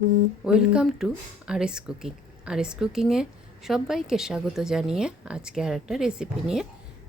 Welcome to R S cooking R S কুকিংয়ে সবাইকে স্বাগত জানিয়ে আজকে আর একটা রেসিপি নিয়ে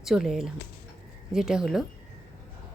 চলে এলাম, যেটা হলো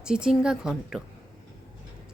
চিচিঙ্গা ঘন্ট।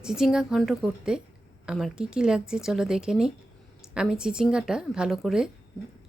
চিচিঙ্গা ঘন্ট করতে আমার কি কি লাগছে চলো দেখে নিই। আমি চিচিঙ্গাটা ভালো করে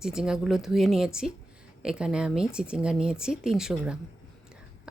চিচিঙ্গাগুলো ধুয়ে নিয়েছি। এখানে আমি চিচিঙ্গা নিয়েছি তিনশো গ্রাম।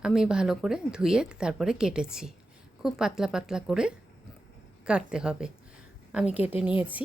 আমি ভালো করে ধুয়ে তারপরে কেটেছি। খুব পাতলা পাতলা করে কাটতে হবে। আমি কেটে নিয়েছি।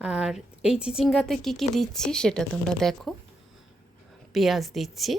আর এই চিচিঙ্গাতে কি কি দিচ্ছি সেটা তোমরা দেখো। পেঁয়াজ দিচ্ছি,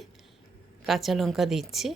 কাঁচা লঙ্কা দিচ্ছি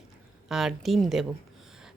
আর ডিম দেব।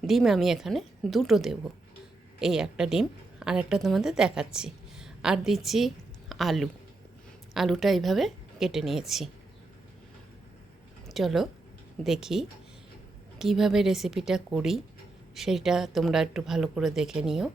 ডিম আমি এখানে দুটো দেব। এই একটা ডিম, আর একটা তোমাদের দেখাচ্ছি। আর দিচ্ছি আলু। আলুটা এইভাবে কেটে নিয়েছি। চলো দেখি কীভাবে রেসিপিটা করি সেইটা তোমরা একটু ভালো করে দেখে নিও।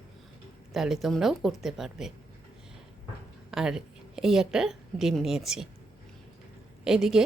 তাহলে তোমরাও করতে পারবে। আর এই একটা ডিম নিয়েছি। এদিকে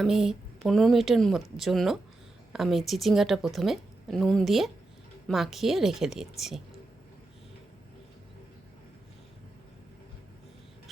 আমি পনেরো মিনিটের জন্য আমি চিচিঙ্গাটা প্রথমে নুন দিয়ে মাখিয়ে রেখে দিচ্ছি।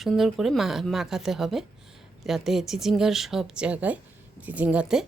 সুন্দর করে মাখাতে হবে যাতে চিচিঙ্গার সব জায়গায় চিচিঙ্গাতে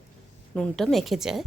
নুনটা মেখে যায়।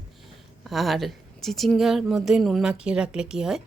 আর চিচিঙ্গার মধ্যে নুন মাখিয়ে রাখলে কি হয়?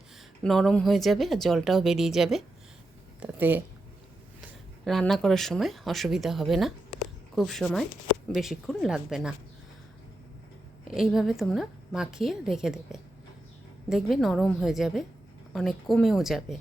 নরম হয়ে যাবে আর জলটাও বেরিয়ে যাবে। তাতে রান্না করার সময় অসুবিধা হবে না। খুব সময় বেশিক্ষণ লাগবে না। এইভাবে তোমরা মাখিয়ে রেখে দেবে। দেখবে নরম হয়ে যাবে, অনেক কমেও যাবে।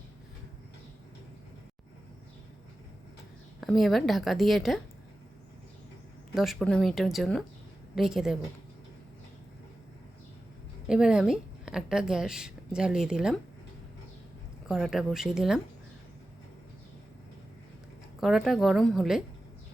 আমি এবার ঢাকা দিয়ে এটা দশ পনেরো মিনিটের জন্য রেখে দেব। এবার আমি একটা গ্যাস জ্বালিয়ে দিলাম। কড়াটা বসিয়ে দিলাম। কড়াটা গরম হলে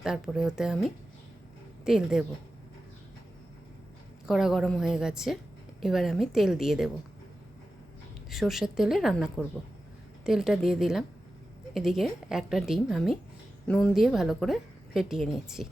তারপরে ওতে আমি তেল দেব। কড়া গরম হয়ে গেছে, এবার আমি তেল দিয়ে দেব। সর্ষের তেলে রান্না করব। তেলটা দিয়ে দিলাম। এদিকে একটা ডিম আমি নুন দিয়ে ভালো করে ফেটিয়ে নিয়েছি,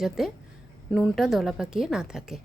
যাতে নুনটা দলা পাকিয়ে না থাকে।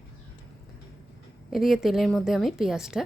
এদিকে তেলের মধ্যে আমি পেঁয়াজটা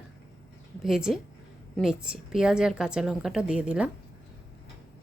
ভেজে নিচ্ছি। পেঁয়াজ আর কাঁচা লঙ্কাটা দিয়ে দিলাম।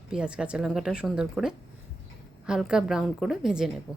পেঁয়াজ, কাঁচা লঙ্কাটা সুন্দর করে হালকা ব্রাউন করে ভেজে নেব।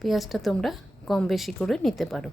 পেঁয়াজটা তোমরা কম বেশি করে নিতে পারো।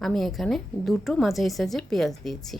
আমি এখানে দুটো মাঝারি সাইজের পেঁয়াজ দিয়েছি।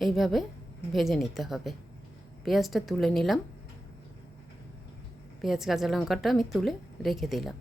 এইভাবে ভেজে নিতে হবে। পেঁয়াজটা তুলে নিলাম। পেঁয়াজ, কাঁচা লঙ্কাটা আমি তুলে রেখে দিলাম।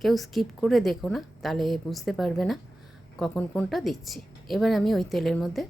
কেউ স্কিপ করে দেখো না, তাহলে বুঝতে পারবে না কখন কোনটা দিচ্ছি। এবার আমি ওই তেলের মধ্যে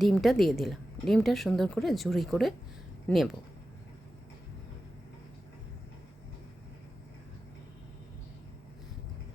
ডিমটা দিয়ে দিলাম। ডিমটা সুন্দর করে ঝুড়ি করে নেব।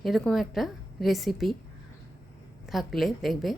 এরকম একটা রেসিপি থাকলে দেখবে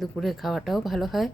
দুপুরে খাওয়াটাও ভালো হয়।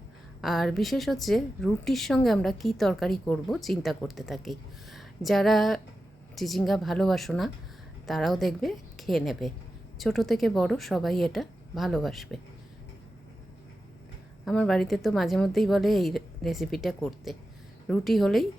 আর বিশেষ হচ্ছে রুটির সঙ্গে আমরা কি তরকারি করব চিন্তা করতে থাকি। যারা চিচিঙ্গা ভালোবাসো না, তারাও দেখবে খেয়ে নেবে। ছোট থেকে বড় সবাই এটা ভালোবাসবে। আমার বাড়িতে তো মাঝে মধ্যেই বলে এই রেসিপিটা করতে। রুটি হলেই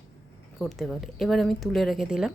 করতে বলে। এবার আমি তুলে রেখে দিলাম।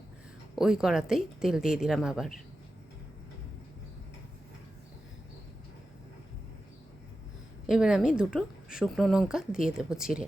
ওই কড়াতেই তেল দিয়ে দিলাম আবার। এবার আমি দুটো শুকনো লঙ্কা দিয়ে দেবো ছিঁড়ে।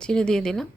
ছিঁড়ে দিয়ে দিলাম।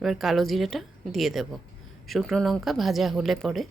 এবার কালো জিরেটা দিয়ে দেব। শুকনো লঙ্কা ভাজা হলে পরে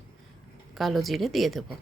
কালো জিরে দিয়ে দেবো।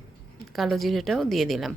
কালো জিরেটাও দিয়ে দিলাম।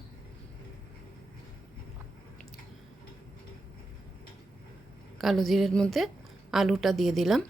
কালো জিরের মধ্যে আলুটা দিয়ে দিলাম।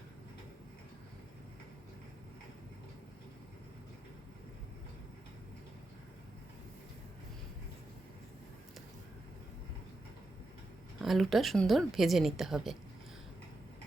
আলুটা সুন্দর ভেজে নিতে হবে।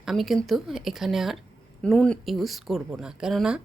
আমি কিন্তু এখানে আর নুন ইউজ করব না। কেননা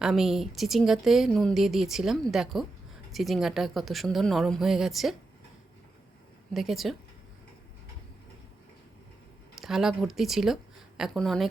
আমি চিচিঙ্গাতে নুন দিয়ে দিয়েছিলাম। দেখো, চিচিঙ্গাটা কত সুন্দর নরম হয়ে গেছে। দেখেছ? থালা ভর্তি ছিল, এখন অনেক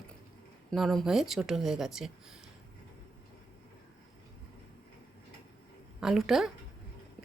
নরম হয়ে ছোট হয়ে গেছে। আলুটা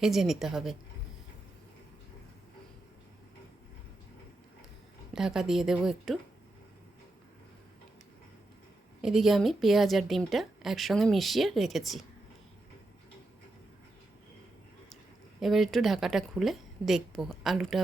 ভেজে নিতে হবে। ঢাকা দিয়ে দেবো একটু। এদিকে আমি পেঁয়াজ আর ডিমটা একসঙ্গে মিশিয়ে রেখেছি। এবার একটু ঢাকাটা খুলে দেখব আলুটা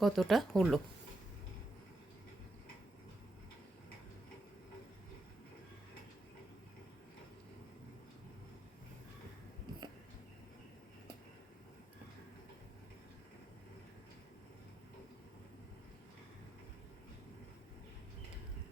কতটা হলো।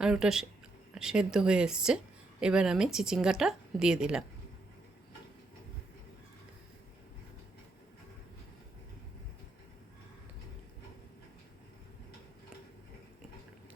আলুটা সে- সেদ্ধ হয়ে এসছে। এবার আমি চিচিঙ্গাটা দিয়ে দিলাম।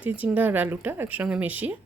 চিচিঙ্গা আর আলুটা একসঙ্গে মিশিয়ে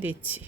দিচ্ছি।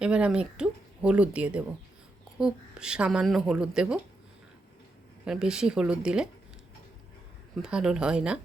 এবার আমি একটু হলুদ দিয়ে দেব। খুব সামান্য হলুদ দেব। আর বেশি হলুদ দিলে ভালো হয় না।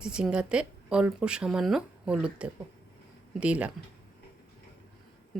চিচিঙ্গাতে অল্প সামান্য হলুদ দেব। দিলাম।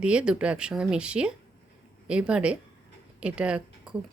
দিয়ে দুটো একসঙ্গে মিশিয়ে এবারে এটা খুব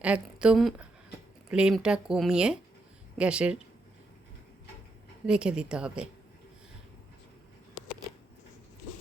একদম ফ্লেমটা কমিয়ে গ্যাসের রেখে দিতে হবে।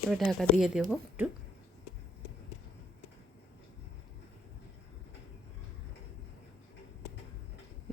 এবার ঢাকা দিয়ে দেবো একটু।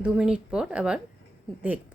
দু মিনিট পর আবার দেখব।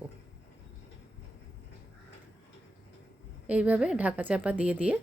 এইভাবে ঢাকা চাপা দিয়ে দিয়ে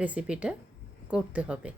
রেসিপিটা করতে হবে।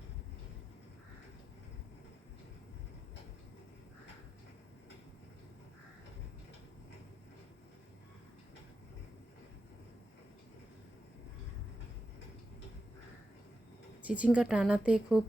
চিচিঙ্গা টানাতে খুব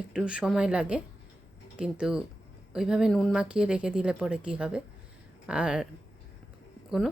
একটু সময় লাগে, কিন্তু ওইভাবে নুন মাখিয়ে রেখে দিলে পরে কি হবে? আর কোনো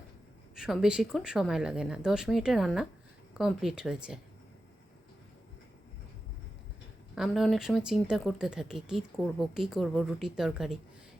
বেশিক্ষণ সময় লাগে না। দশ মিনিটে রান্না কমপ্লিট হয়ে যায়। আমরা অনেক সময় চিন্তা করতে থাকি, কি করব কি করব, রুটির তরকারি।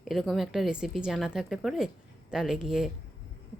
এরকম একটা রেসিপি জানা থাকলে পরে তাহলে গিয়ে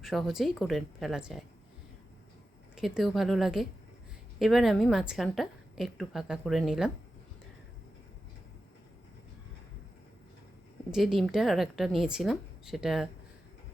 সহজেই করে ফেলা যায়। খেতেও ভালো লাগে। এবার আমি মাঝখানটা একটু ফাঁকা করে নিলাম। যে ডিমটা আর একটা নিয়েছিলাম, সেটা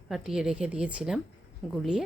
ফাটিয়ে রেখে দিয়েছিলাম, গুলিয়ে,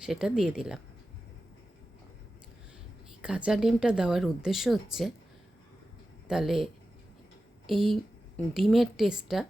সেটা দিয়ে দিলাম। এই কাঁচা ডিমটা দেওয়ার উদ্দেশ্য হচ্ছে, তাহলে এই ডিমের টেস্টটা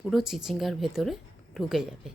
পুরো চিচিঙ্গার ভেতরে ঢুকে যাবে।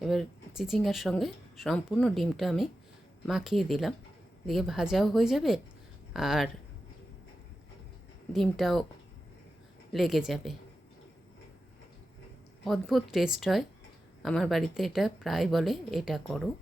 এবার চিচিঙ্গার সঙ্গে সম্পূর্ণ ডিমটা আমি মাখিয়ে দিলাম। এদিকে ভাজাও হয়ে যাবে আর ডিমটাও লেগে যাবে। অদ্ভুত টেস্ট হয়। আমার বাড়িতে এটা প্রায় বলে, এটা করো।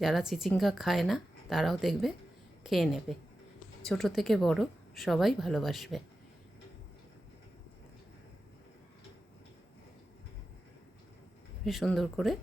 যারা চিচিঙ্গা খায় না, তারাও দেখবে, খেয়ে নেবে। ছোট থেকে বড়, সবাই ভালোবাসবে। সুন্দর করে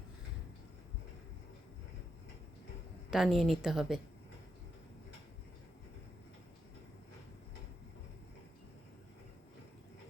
টানিয়ে নিতে হবে।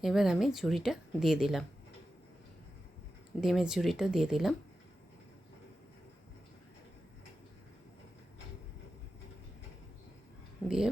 এবার আমি ঝুড়িটা দিয়ে দিলাম। ডিমের ঝুড়িটা দিয়ে দিলাম। দিয়ে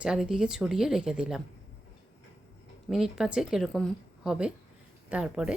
চারিদিকে ছড়িয়ে রেখে দিলাম। মিনিট পাঁচে এরকম হবে, তারপরে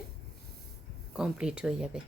কমপ্লিট হয়ে যাবে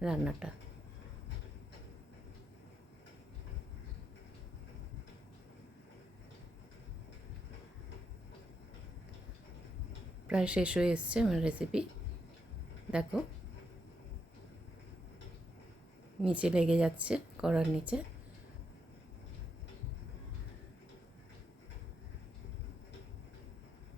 রান্নাটা। প্রায় শেষ হয়ে এসছে আমার রেসিপি দেখো। নিচে লেগে যাচ্ছে কড়ার নিচে।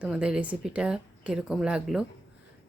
তোমাদের রেসিপিটা কীরকম লাগল?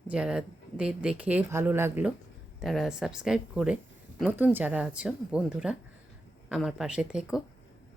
যারা দেখে ভালো লাগল, তারা সাবস্ক্রাইব করে। নতুন যারা আছো, বন্ধুরা, আমার পাশে থেকো।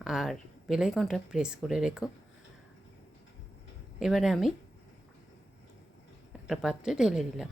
আর বেলাইকনটা প্রেস করে রেখো। এবারে আমি একটা পাত্রে ঢেলে দিলাম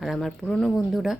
আর আমার পুরনো বন্ধুরা,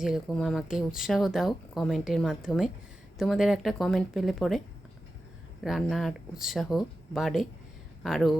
যেরকম আমাকে উৎসাহ দাও কমেন্টের মাধ্যমে, তোমাদের একটা কমেন্ট পেলে পরে রান্নার উৎসাহ বাড়ে। আরও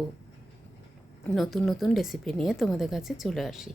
নতুন নতুন রেসিপি নিয়ে তোমাদের কাছে চলে আসি।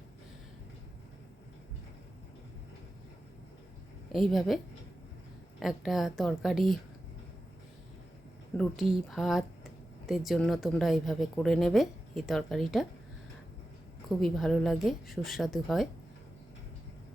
এইভাবে একটা তরকারি, রুটি, ভাতের জন্য তোমরা এইভাবে করে নেবে এই তরকারিটা। খুবই ভালো লাগে, সুস্বাদু হয়।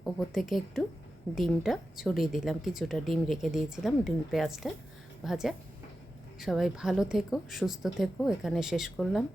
ওপর থেকে একটু ডিমটা ছড়িয়ে দিলাম, কিছুটা ডিম রেখে দিয়েছিলাম, ডিম পেঁয়াজটা ভাজা। সবাই ভালো থেকো, সুস্থ থেকো, এখানে শেষ করলাম।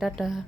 টাটা।